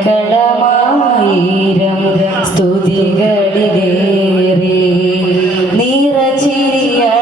കളകളമായിരം സ്തുതികളിലേറി നിറചിരിയഴകിൽ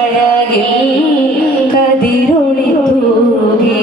കതിരൊളി തൂകി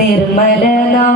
നിർമ്മലനാമ്പുകൾ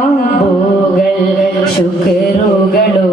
ശുക്രുകളോ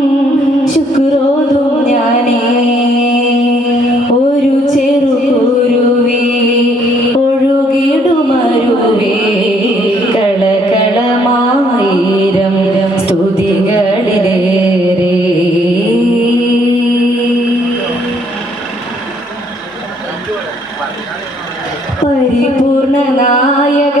പരിപൂർണനായക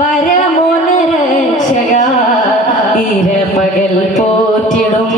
പരമോനരക്ഷക ഇരപകൽ പോറ്റിടും.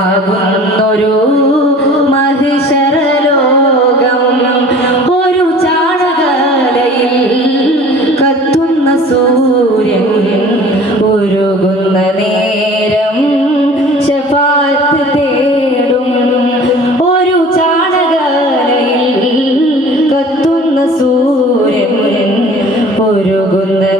ആകുന്നൊരു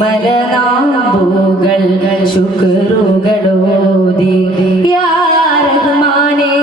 മലനാമ്പൂകൾ ശുക്രുകളോതി. യാരഹ്മാനെ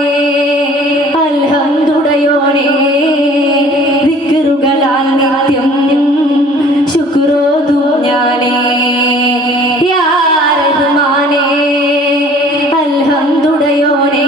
അൽഹംദുടയോനെ ദിക്കറുകളാൽ നിത്യം ശുക്രോതും ഞാനേ. യാരഹ്മാനെ അൽഹംദുടയോനെ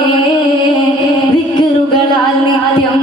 ദിക്കറുകളാൽ നിത്യം